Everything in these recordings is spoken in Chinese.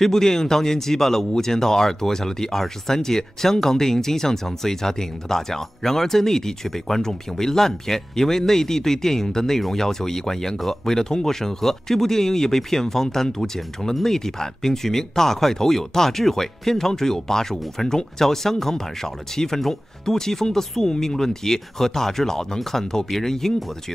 这部电影当年击败了《无间道二》，夺下了第二十三届香港电影金像奖最佳电影的大奖。然而，在内地却被观众评为烂片，因为内地对电影的内容要求一贯严格。为了通过审核，这部电影也被片方单独剪成了内地版，并取名《大块头有大智慧》，片长只有八十五分钟，较香港版少了七分钟。杜琪峰的宿命论题和大只佬能看透别人因果的角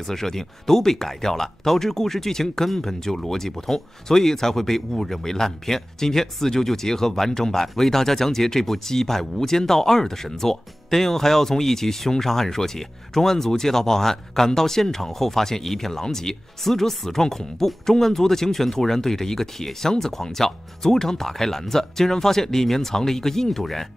色设定都被改掉了，导致故事剧情根本就逻辑不通，所以才会被误认为烂片。今天四舅就结合完整版为大家讲解这部击败《无间道二》的神作。电影还要从一起凶杀案说起。重案组接到报案，赶到现场后发现一片狼藉，死者死状恐怖。重案组的警犬突然对着一个铁箱子狂叫，组长打开篮子，竟然发现里面藏了一个印度人，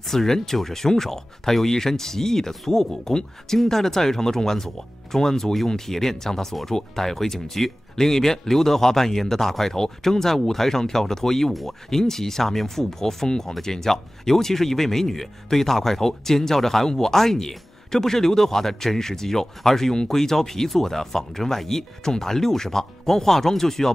此人就是凶手。他有一身奇异的缩骨功，惊呆了在场的重案组。重案组用铁链将他锁住，带回警局。另一边，刘德华扮演的大块头正在舞台上跳着脱衣舞，引起下面富婆疯狂的尖叫，尤其是一位美女对大块头尖叫着喊“我爱你”。这不是刘德华的真实肌肉，而是用硅胶皮做的仿真外衣，重达六十磅，光化妆就需要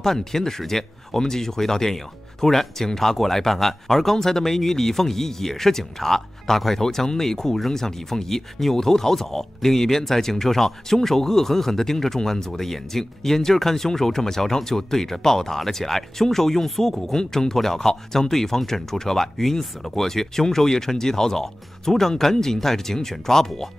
半天的时间。我们继续回到电影。突然，警察过来办案，而刚才的美女李凤仪也是警察。大块头将内裤扔向李凤仪，扭头逃走。另一边，在警车上，凶手恶狠狠地盯着重案组的眼睛，眼镜看凶手这么嚣张，就对着暴打了起来。凶手用缩骨功挣脱镣铐，将对方震出车外，晕死了过去。凶手也趁机逃走。组长赶紧带着警犬抓捕，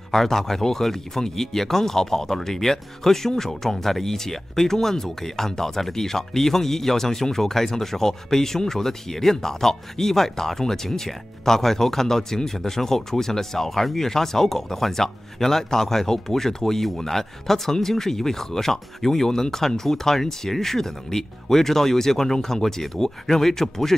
而大块头和李凤仪也刚好跑到了这边，和凶手撞在了一起，被重案组给按倒在了地上。李凤仪要向凶手开枪的时候，被凶手的铁链打到，意外打中了警犬。大块头看到警犬的身后出现了小孩虐杀小狗的幻象，原来大块头不是脱衣舞男，他曾经是一位和尚，拥有能看出他人前世的能力。我也知道有些观众看过解读，认为这不是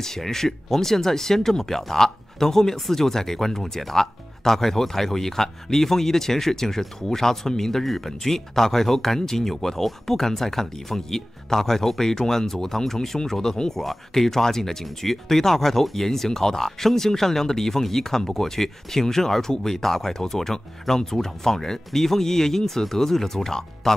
前世，我们现在先这么表达。等后面四舅再给观众解答。大块头抬头一看，李凤仪的前世竟是屠杀村民的日本军。大块头赶紧扭过头，不敢再看李凤仪。大块头被重案组当成凶手的同伙给抓进了警局，对大块头严刑拷打。生性善良的李凤仪看不过去，挺身而出为大块头作证，让组长放人。李凤仪也因此得罪了组长。大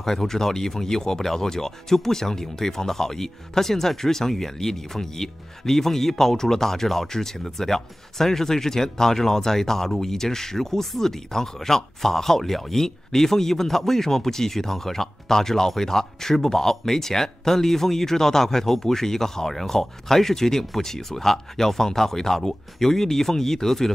块头知道李凤仪活不了多久，就不想领对方的好意，他现在只想远离李凤仪。李凤仪爆出了大智老之前的资料：三十岁之前，大智老在大陆一间。石窟寺里当和尚，法号了因。李凤仪问他为什么不继续当和尚，大智老回答：吃不饱，没钱。但李凤仪知道大块头不是一个好人后，还是决定不起诉他，要放他回大陆。由于李凤仪得罪了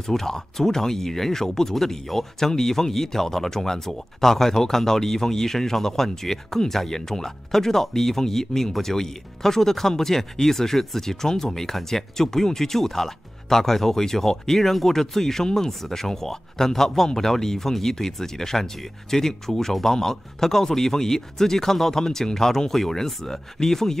组长，组长以人手不足的理由将李凤仪调到了重案组。大块头看到李凤仪身上的幻觉更加严重了，他知道李凤仪命不久矣。他说的看不见，意思是自己装作没看见，就不用去救他了。大块头回去后依然过着醉生梦死的生活，但他忘不了李凤仪对自己的善举，决定出手帮忙。他告诉李凤仪，自己看到他们警察中会有人死。李凤仪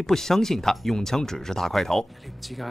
不相信他，用枪指着大块头。之间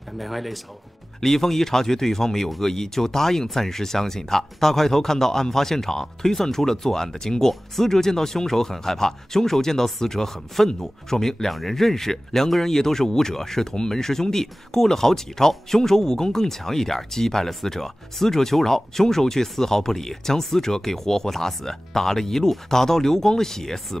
人命喺你手。李凤仪察觉对方没有恶意，就答应暂时相信他。大块头看到案发现场，推算出了作案的经过。死者见到凶手很害怕，凶手见到死者很愤怒，说明两人认识。两个人也都是武者，是同门师兄弟。过了好几招，凶手武功更强一点，击败了死者。死者求饶，凶手却丝毫不理，将死者给活活打死。打了一路，打到流光了血，死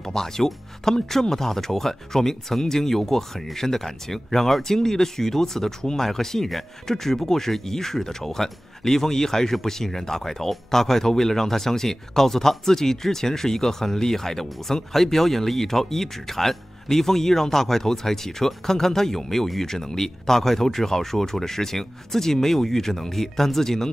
不罢休。他们这么大的仇恨，说明曾经有过很深的感情。然而经历了许多次的出卖和信任，这只。只不过是一世的仇恨，李凤仪还是不信任大块头。大块头为了让他相信，告诉他自己之前是一个很厉害的武僧，还表演了一招一指禅。李凤仪让大块头踩汽车，看看他有没有预知能力。大块头只好说出了实情，自己没有预知能力，但自己能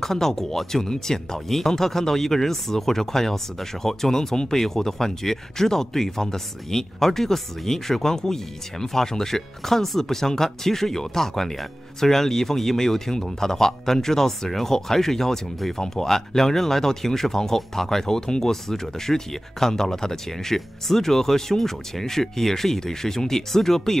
看到果，就能见到因。当他看到一个人死或者快要死的时候，就能从背后的幻觉知道对方的死因，而这个死因是关乎以前发生的事，看似不相干，其实有大关联。虽然李凤仪没有听懂他的话，但知道死人后，还是邀请对方破案。两人来到停尸房后，大块头通过死者的尸体看到了他的前世。死者和凶手前世也是一对师兄弟。死者背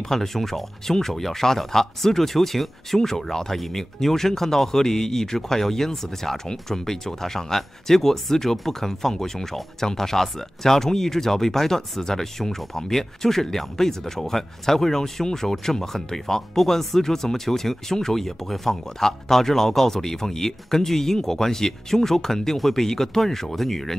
叛了凶手，凶手要杀掉他。死者求情，凶手饶他一命。扭身看到河里一只快要淹死的甲虫，准备救他上岸，结果死者不肯放过凶手，将他杀死。甲虫一只脚被掰断，死在了凶手旁边。就是两辈子的仇恨，才会让凶手这么恨对方。不管死者怎么求情。凶手也不会放过他。大只佬告诉李凤仪，根据因果关系，凶手肯定会被一个断手的女人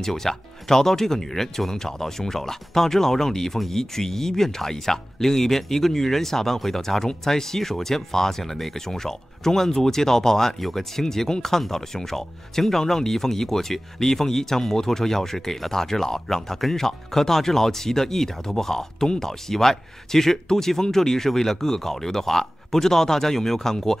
救下，找到这个女人就能找到凶手了。大只佬让李凤仪去医院查一下。另一边，一个女人下班回到家中，在洗手间发现了那个凶手。重案组接到报案，有个清洁工看到了凶手。警长让李凤仪过去，李凤仪将摩托车钥匙给了大只佬，让他跟上。可大只佬骑得一点都不好，东倒西歪。其实杜琪峰这里是为了恶搞刘德华。不知道大家有没有看过《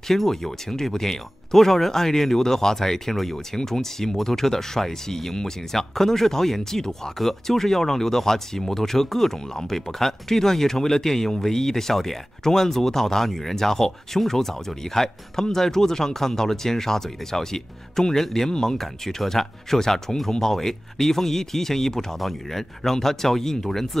天若有情》这部电影？多少人爱恋刘德华在《天若有情》中骑摩托车的帅气荧幕形象？可能是导演嫉妒华哥，就是要让刘德华骑摩托车各种狼狈不堪。这段也成为了电影唯一的笑点。重案组到达女人家后，凶手早就离开。他们在桌子上看到了尖沙咀的消息，众人连忙赶去车站，设下重重包围。李凤仪提前一步找到女人，让她叫印度人自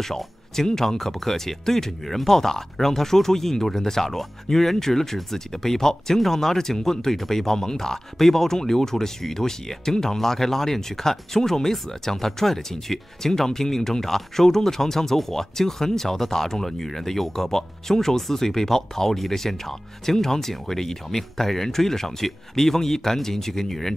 首。警长可不客气，对着女人暴打，让她说出印度人的下落。女人指了指自己的背包，警长拿着警棍对着背包猛打，背包中流出了许多血。警长拉开拉链去看，凶手没死，将他拽了进去。警长拼命挣扎，手中的长枪走火，竟很巧地打中了女人的右胳膊。凶手撕碎背包逃离了现场，警长捡回了一条命，带人追了上去。李凤仪赶紧去给女人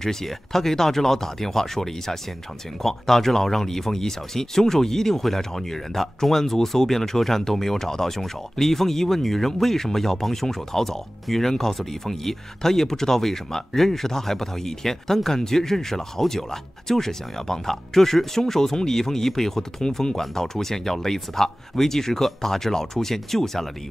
止血，他给大只佬打电话说了一下现场情况。大只佬让李凤仪小心，凶手一定会来找女人的。重组搜遍了车站都没有找到凶手。李凤仪问女人为什么要帮凶手逃走，女人告诉李凤仪，她也不知道为什么，认识他还不到一天，但感觉认识了好久了，就是想要帮他。这时，凶手从李凤仪背后的通风管道出现，要勒死他。危机时刻，大只佬出现救下了李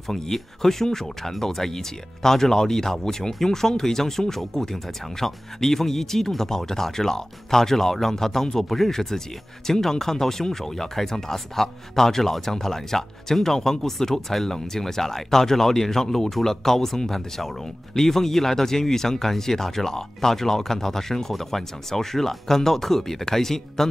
凤仪，和凶手缠斗在一起。大只佬力大无穷，用双腿将凶手固定在墙上。李凤仪激动地抱着大只佬，大只佬让他当做不认识自己。警长看到凶手要开枪打死他，大只佬。将他拦下，警长环顾四周，才冷静了下来。大只佬脸上露出了高僧般的笑容。李凤仪来到监狱，想感谢大只佬。大只佬看到他身后的幻象消失了，感到特别的开心，但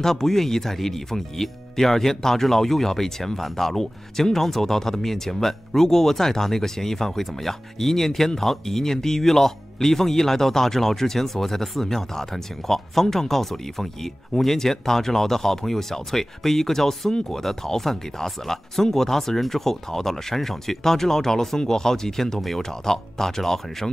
他不愿意再理李凤仪。第二天，大只佬又要被遣返大陆。警长走到他的面前问：“如果我再打那个嫌疑犯，会怎么样？一念天堂，一念地狱喽？”李凤仪来到大只佬之前所在的寺庙打探情况，方丈告诉李凤仪，五年前大只佬的好朋友小翠被一个叫孙果的逃犯给打死了。孙果打死人之后逃到了山上去，大只佬找了孙果好几天都没有找到，大只佬很生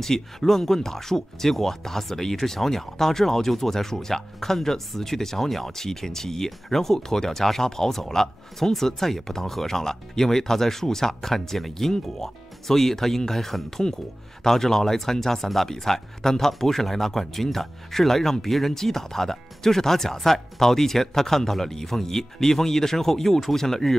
气，乱棍打树，结果打死了一只小鸟。大只佬就坐在树下看着死去的小鸟七天七夜，然后脱掉袈裟跑走了，从此再也不当和尚了，因为他在树下看见了因果。所以他应该很痛苦。大只佬来参加散打比赛，但他不是来拿冠军的，是来让别人击倒他的，就是打假赛。倒地前，他看到了李凤仪，李凤仪的身后又出现了日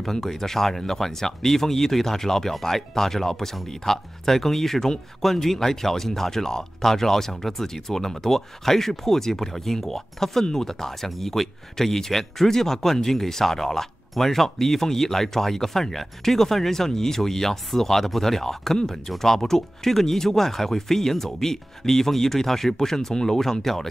本鬼子杀人的幻象。李凤仪对大只佬表白，大只佬不想理他。在更衣室中，冠军来挑衅大只佬，大只佬想着自己做那么多，还是破解不了因果，他愤怒地打向衣柜，这一拳直接把冠军给吓着了。晚上，李凤仪来抓一个犯人。这个犯人像泥鳅一样丝滑的不得了，根本就抓不住。这个泥鳅怪还会飞檐走壁。李凤仪追他时，不慎从楼上掉了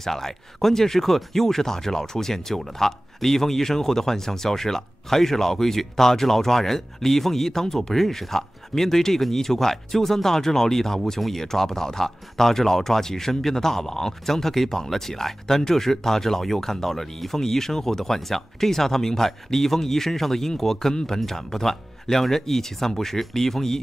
下来。关键时刻，又是大只佬出现救了他。李凤仪身后的幻象消失了，还是老规矩，大只佬抓人，李凤仪当做不认识他。面对这个泥鳅怪，就算大只佬力大无穷，也抓不到他。大只佬抓起身边的大网，将他给绑了起来。但这时，大只佬又看到了李凤仪身后的幻象，这下他明白，李凤仪身上的因果根本斩不断。两人一起散步时，李凤仪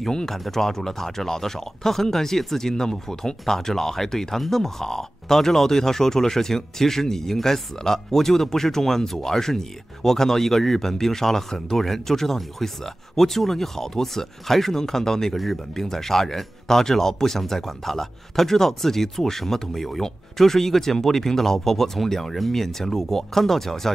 勇敢地抓住了大只佬的手，他很感谢自己那么普通，大只佬还对他那么好。大只佬对他说出了实情：“其实你应该死了，我救的不是重案组，而是你。我看到一个日本兵杀了很多人，就知道你会死。我救了你好多次，还是能看到那个日本兵在杀人。”大只佬不想再管他了，他知道自己做什么都没有用。这时，一个捡玻璃瓶的老婆婆从两人面前路过，看到脚下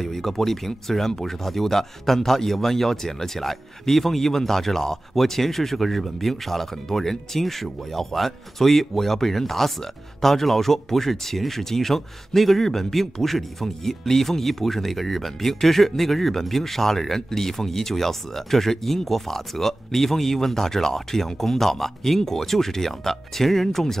有一个玻璃瓶，虽然不是她丢的，但她也弯腰捡了起来。李凤仪问大只佬：“我前世是个日本兵，杀了很多人，今世我要还，所以我要被人打死。”大只佬说：“不是。”前世今生，那个日本兵不是李凤仪，李凤仪不是那个日本兵，只是那个日本兵杀了人，李凤仪就要死，这是因果法则。李凤仪问大只佬：“这样公道吗？”因果就是这样的，前人种下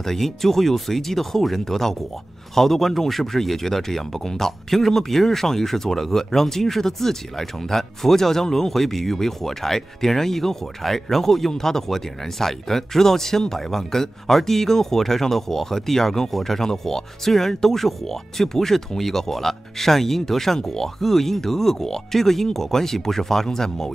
的因，就会有随机的后人得到果。好多观众是不是也觉得这样不公道？凭什么别人上一世做了恶，让今世的自己来承担？佛教将轮回比喻为火柴，点燃一根火柴，然后用它的火点燃下一根，直到千百万根。而第一根火柴上的火和第二根火柴上的火，虽然都是火，却不是同一个火了。善因得善果，恶因得恶果。这个因果关系不是发生在某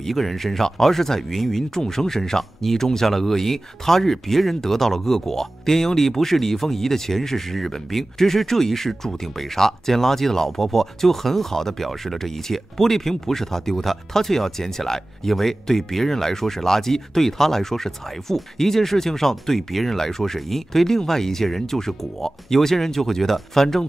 一个人身上，而是在芸芸众生身上。你种下了恶因，他日别人得到了恶果。电影里不是李凤仪的前世是日本兵，只是这一世注定被杀。捡垃圾的老婆婆就很好的表示了这一切。玻璃瓶不是她丢的，她却要捡起来，因为对别人来说是垃圾，对她来说是财富。一件事情上对别人来说是因，对另外一些人就是果。有些人就会觉得，反正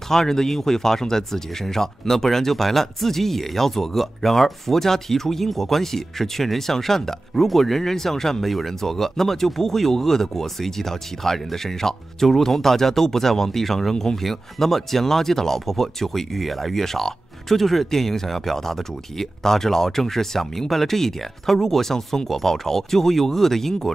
他人的因会发生在自己身上，那不然就摆烂，自己也要作恶。然而佛家提出因果关系是劝人向善的，如果人人向善，没有人作恶，那么就不会有恶的果随机到其他人的身上。就如同大家都不再往地上扔空瓶，那么捡垃圾的老婆婆就会越来越少。这就是电影想要表达的主题。大智老正是想明白了这一点，他如果向孙果报仇，就会有恶的因果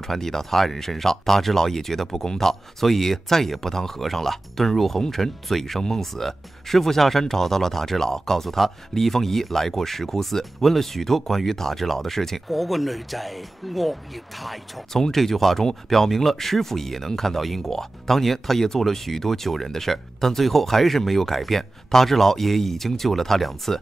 传递到他人身上。大智老也觉得不公道，所以再也不当和尚了，遁入红尘，醉生梦死。师傅下山找到了大智佬，告诉他李凤仪来过石窟寺，问了许多关于大智佬的事情。嗰個女仔惡業太重。从这句话中表明了师傅也能看到因果。当年他也做了许多救人的事，但最后还是没有改变。大智佬也已经救了他两次。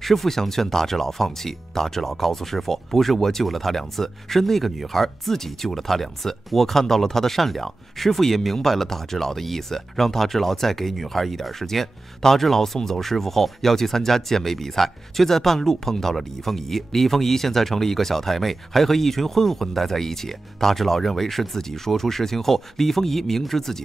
师傅想劝大智佬放弃，大智佬告诉师傅：“不是我救了他两次，是那个女孩自己救了他两次。我看到了她的善良。”师傅也明白了大智佬的意思，让大智佬再给女孩一点时间。大智老送走师傅后，要去参加健美比赛，却在半路碰到了李凤仪。李凤仪现在成了一个小太妹，还和一群混混待在一起。大智老认为是自己说出事情后，李凤仪明知自己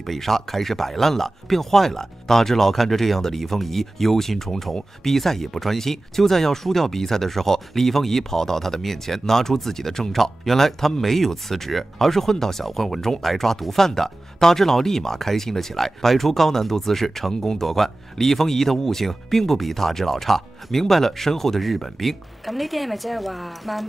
被杀，开始摆烂了，变坏了。大智老看着这样的李凤仪，忧心忡忡，比赛也不专心。就在要输掉比赛的时候，李凤仪跑到他的面前，拿出自己的证照。原来他没有辞职，而是混到小混混中来抓毒贩的。大智老立马开心了起来，摆出高难度姿势，成功夺冠。李凤仪的悟性并不比大智老差，明白了身后的日本兵。咁呢啲係咪即係話萬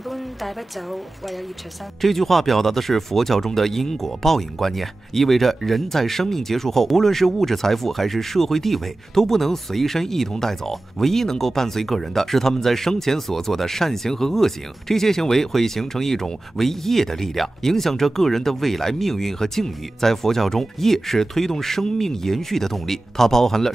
般帶不走，唯有業隨身？这句话表达的是佛教中的因果报应观念，意味着人在生命结束后，无论是物质财富还是社会地位，都不能随身一同带走。唯一能够伴随个人的是他们在生前所做的善行和恶行。这些行为会形成一种为业的力量，影响着个人的未来命运和境遇。在佛教中，业是推动生命延续的动力，它包含了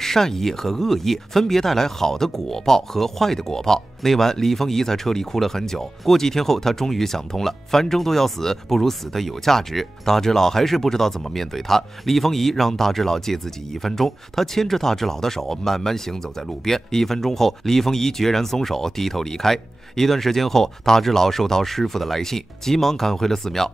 善业和恶恶业，分别带来好的果报和坏的果报。那晚，李丰仪在车里哭了很久。过几天后，她终于想通了，反正都要死，不如死的有价值。大智老还是不知道怎么面对他。李丰仪让大智老借自己一分钟，他牵着大智老的手，慢慢行走在路边。一分钟后，李丰仪决然松手，低头离开。一段时间后，大智老收到师傅的来信，急忙赶回了寺庙。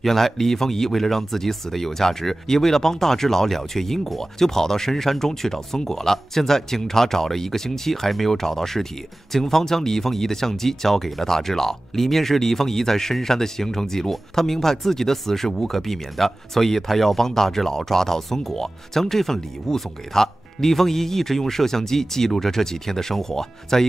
原来，李丰仪为了让自己死的有价值，也为了帮大智老了却因果，就跑到深山中去找孙果了。现在，警察找了一个星期，还没有找到尸体。警方将李凤仪的相机交给了大智老，里面是李凤仪在深山的行程记录。他明白自己的死是无可避免的，所以他要帮大智老抓到孙果，将这份礼物送给他。李凤仪一直用摄像机记录着这几天的生活。在一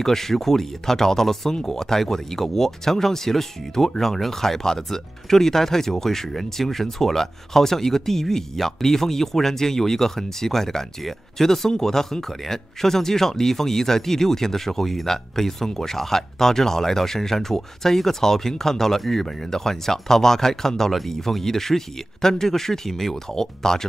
个石窟里，他找到了孙果待过的一个窝，墙上写了许多让人害怕的字。这里待太久会使人精神错乱，好像一个地狱一样。李凤仪忽然间有一个很奇怪的感觉，觉得孙果他很可怜。摄像机上，李凤仪在第六天的时候遇难，被孙果杀害。大智老来到深山处，在一个草坪看到了日本人的幻象。他挖开看到了李凤仪的尸体，但这个尸体没有头。大智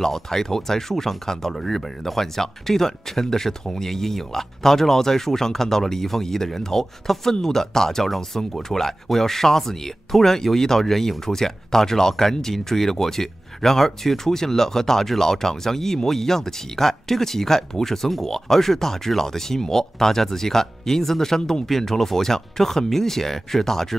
老抬头在树上看到了日本人的幻象。这段真的是童年阴影了。大智老在树上看到了李凤仪的人头，他愤怒的大叫：“让孙果出来，我要杀死你！”突然有一道人影出现，大智老赶紧追了过去。然而，却出现了和大智老长相一模一样的乞丐。这个乞丐不是孙果，而是大智老的心魔。大家仔细看，阴森的山洞变成了佛像，这很明显是大智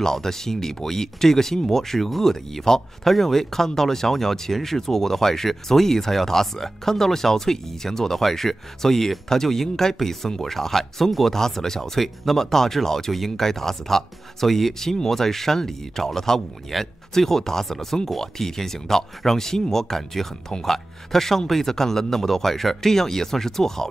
老的心理博弈。这个心魔是恶的一方，他认为看到了小鸟前世做过的坏事，所以才要打死；看到了小翠以前做的坏事，所以他就应该被孙果杀害。孙果打死了小翠，那么大智老就应该打死他。所以心魔在山里找了他五年。最后打死了孙果，替天行道，让心魔感觉很痛快。他上辈子干了那么多坏事，这样也算是做好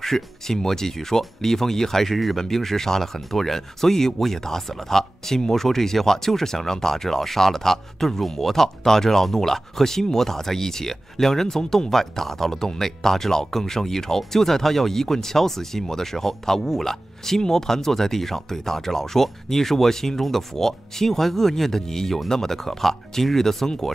事。心魔继续说：“李凤仪还是日本兵时杀了很多人，所以我也打死了他。”心魔说这些话就是想让大智老杀了他，遁入魔道。大智老怒了，和心魔打在一起，两人从洞外打到了洞内。大智老更胜一筹，就在他要一棍敲死心魔的时候，他悟了。心魔盘坐在地上，对大智老说：“你是我心中的佛，心怀恶念的你有那么的可怕。今日的僧果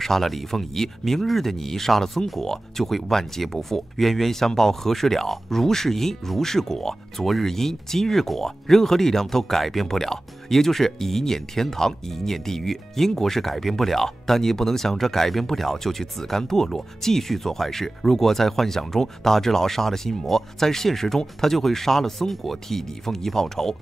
杀了李凤仪，明日的你杀了僧果，就会万劫不复，冤冤相报何时了？如是因，如是果，昨日因，今日果，任何力量都改变不了。也就是一念天堂，一念地狱。因果是改变不了，但你不能想着改变不了就去自甘堕落，继续做坏事。如果在幻想中大智老杀了心魔，在现实中他就会杀了僧果，替李凤一报仇，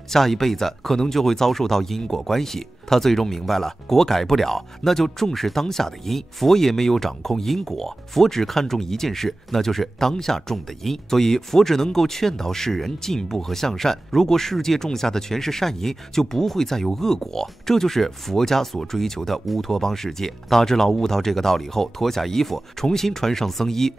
下一辈子可能就会遭受到因果关系。他最终明白了，果改不了，那就重视当下的因。佛也没有掌控因果，佛只看重一件事，那就是当下种的因。所以佛只能够劝导世人进步和向善。如果世界种下的全是善因，就不会再有恶果。这就是佛家所追求的乌托邦世界。大智老悟到这个道理后，脱下衣服，重新穿上僧衣，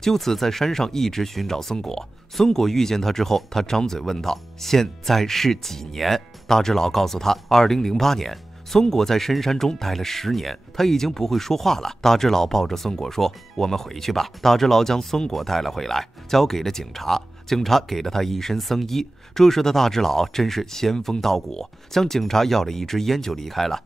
就此在山上一直寻找僧果。孙果遇见他之后，他张嘴问道：“现在是几年？”大智老告诉他：“二零零八年。”孙果在深山中待了十年，他已经不会说话了。大智老抱着孙果说：“我们回去吧。”大智老将孙果带了回来，交给了警察。警察给了他一身僧衣。这时的大智老真是仙风道骨，向警察要了一支烟就离开了。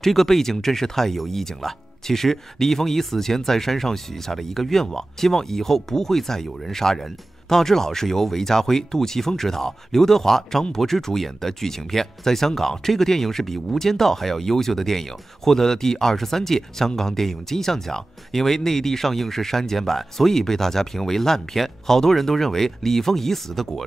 这个背景真是太有意境了。其实李凤仪死前在山上许下了一个愿望，希望以后不会再有人杀人。大智老是由韦家辉、杜琪峰执导，刘德华、张柏芝主演的剧情片。在香港，这个电影是比《无间道》还要优秀的电影，获得了第二十三届香港电影金像奖。因为内地上映是删减版，所以被大家评为烂片。好多人都认为李凤仪死的果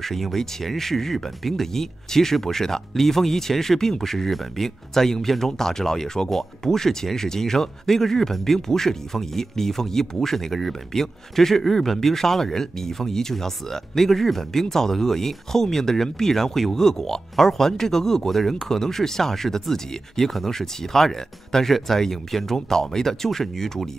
是因为前世日本兵的因，其实不是的。李凤仪前世并不是日本兵，在影片中，大智老也说过，不是前世今生，那个日本兵不是李凤仪，李凤仪不是那个日本兵，只是日本兵杀了人，李凤仪就要。死那个日本兵造的恶因，后面的人必然会有恶果，而还这个恶果的人可能是下世的自己，也可能是其他人。但是在影片中，倒霉的就是女主李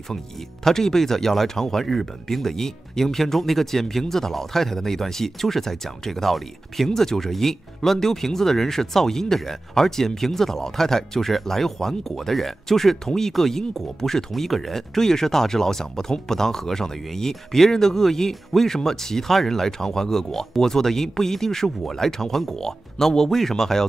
凤仪，她这辈子要来偿还日本兵的因。影片中那个捡瓶子的老太太的那段戏，就是在讲这个道理。瓶子就是因，乱丢瓶子的人是造因的人，而捡瓶子的老太太就是来还果的人，就是同一个因果，不是同一个人。这也是大智老想不通不当和尚的原因。别人的恶因，为什么其他？人来偿还恶果，我做的因不一定是我来偿还果，那我为什么还要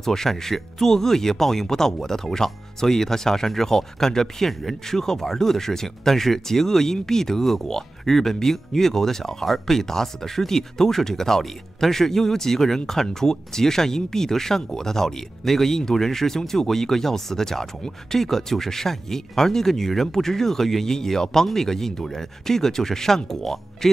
做善事？做恶也报应不到我的头上，所以他下山之后干着骗人、吃喝玩乐的事情。但是结恶因必得恶果，日本兵虐狗的小孩、被打死的师弟都是这个道理。但是又有几个人看出结善因必得善果的道理？那个印度人师兄救过一个要死的甲虫，这个就是善因；而那个女人不知任何原因也要帮那个印度人，这个就是善果。这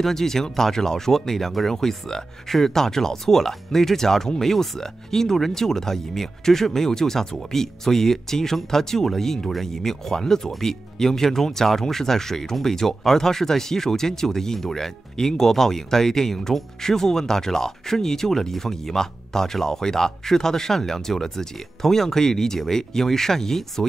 段剧情，大智老说那两个人会死，是大智老错了。那只甲虫没有死，印度人救了他一命，只是没有救下左臂，所以今生他救了印度人一命，还了左臂。影片中甲虫是在水中被救，而他是在洗手间救的印度人。因果报应，在电影中，师傅问大智老：“是你救了李凤仪吗？”大智老回答：“是他的善良救了自己。”同样可以理解为，因为善因，所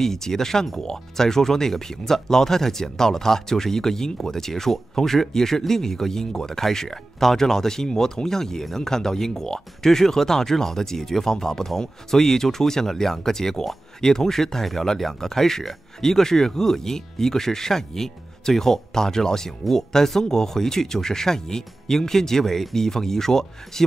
以结的善果。再说说那个瓶子，老太太捡到了它，就是一个因果的结束，同时也是另一个因果的开始。大智老的心魔同样也能看到因果，只是和大智老的解决方法不同，所以就出现了两个结果，也同时代表了两个开始，一个是恶因，一个是善因。最后，大智老醒悟，带松果回去就是善因。影片结尾，李凤仪说：“希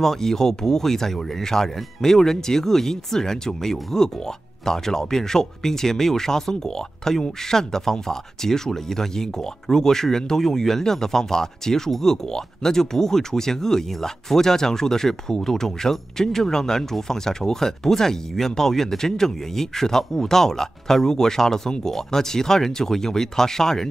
望以后不会再有人杀人，没有人结恶因，自然就没有恶果。”大智老变瘦，并且没有杀孙果，他用善的方法结束了一段因果。如果世人都用原谅的方法结束恶果，那就不会出现恶因了。佛家讲述的是普度众生，真正让男主放下仇恨，不再以怨报怨的真正原因是他悟道了。他如果杀了孙果，那其他人就会因为他杀人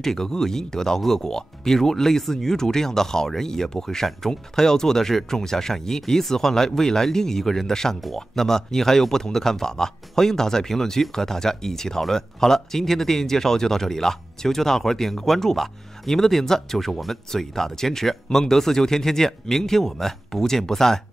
这个恶因得到恶果。比如类似女主这样的好人也不会善终。他要做的是种下善因，以此换来未来另一个人的善果。那么你还有不同的看法吗？欢迎打在。评论区和大家一起讨论。好了，今天的电影介绍就到这里了，求求大伙儿点个关注吧，你们的点赞就是我们最大的坚持。孟德四九天天见，明天我们不见不散。